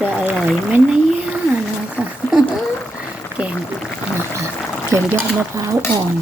จะอร่อยไหมเนี่ยนะคะแกงนะคะแกงยอดมะพร้าวอ่อน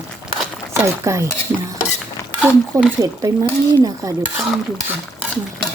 ใส่ไก่นะคะเข้มข้นเผ็ดไปไหมนะคะเดี๋ยวต้องดูกันนะคะ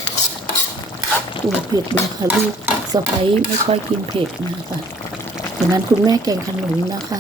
ตัวเผ็ดนะคะลูกสะใภ้ไม่ค่อยกินเผ็ดนะคะดังนั้นคุณแม่แกงขนุนนะคะ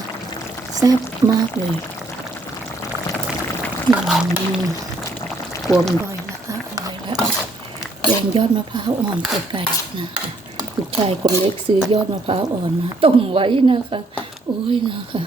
แซ่บมากเลยอืมกลัวมันบ่อยนะคะอร่อยแล้วแก งยอดมะพร้าวอ่อนใส่ไก่นะคะลูกชายคนเล็กซื้อยอดมะพร้าวอ่อนมาต้มไว้นะคะ โอ้ยนะคะ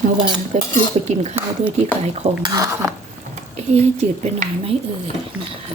เมื่อวานก็ลูกไปกินข้าวด้วยที่ขายของนะคะ เอ๊จืดไปหน่อยไหมเอ่ยนะคะ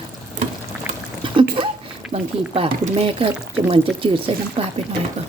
บางทีปากคุณแม่ก็จะเหมือนจะจืดใส่น้ำปลาไปหน่อยก่อน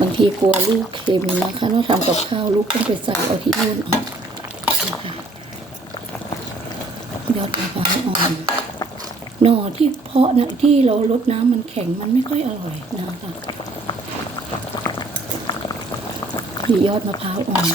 บางทีกลัวลูกเค็มนะคะต้องทำกับข้าวลูกต้องไปใส่เอาที่นู่นเอานะคะยอดมะพร้าวอ่อนหน่อที่เพาะนะที่เราลดน้ำมันแข็งมันไม่ค่อยอร่อยนะคะนี่ยอดมะพร้าวอ่อน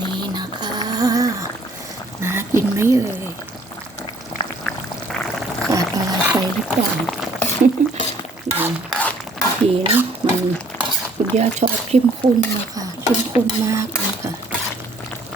นี่นะคะน่ากินไหมเอ่ยขาดอะไรไปหรือเปล่า ทีนะมันคุณย่าชอบเข้มข้นนะคะเข้มข้นมากนะคะ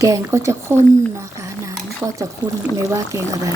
แกงก็จะข้นนะคะน้ำก็จะข้นไม่ว่าแกงอะไร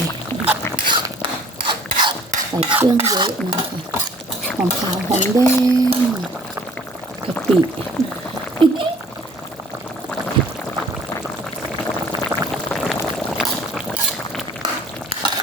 ใส่เครื่องเยอะนะคะหอมขาวหอมแดงกะปิ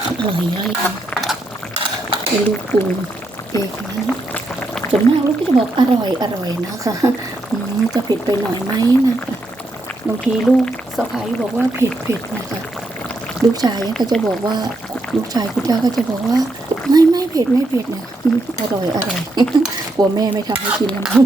อร่อยเลยให้ลูกปรุง เองนะส่วนมากลูกก็จะบอกอร่อยอร่อยนะคะอืจะเผ็ดไปหน่อยไหมนะคะบางทีลูกสะพ้ายบอกว่าเผ็ดเผ็ดนะคะ ลูกชายก็จะบอกว่าลูกชายคุณย่าก็จะบอกว่า ไม่ไม่เผ็ดไม่เผ็ดเนี่ยอืมอร่อยอร่อยกลัวแม่ไม่ทำให้กินแล้วมั้ง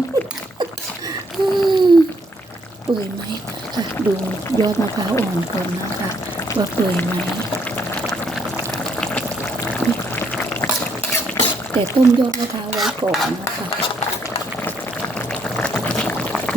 เปื่อยไหมค่ะดูยอดมะพร้าวอ่อนก่อนนะคะ ว่าเปื่อยไหม แต่ต้มยอดมะพร้าวไว้ก่อนนะคะ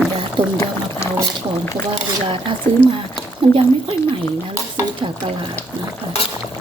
อย่าต้มยอดมะพร้าวไว้ก่อนเพราะว่าเวลาถ้าซื้อมา มันยังไม่ค่อยใหม่นะเราซื้อจากตลาดนะคะ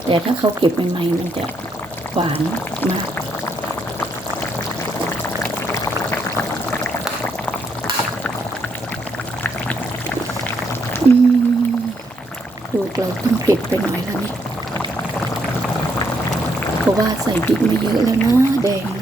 แต่ถ้าเขาเก็บใหม่ๆมันจะหวานมากอืมลูกเราต้องเผ็ดไปหน่อยแล้วนี่ ราะว่าใส่พริกมาเยอะแล้วนะแดง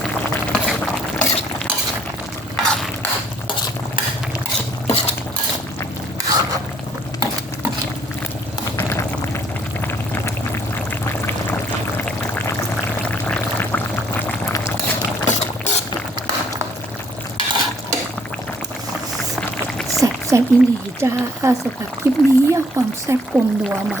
แซ่บแซ่บอีหลีจ้าสำหรับคลิปนี้เอาความแซ่บกลมนัวมา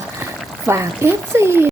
ฝากเอฟซี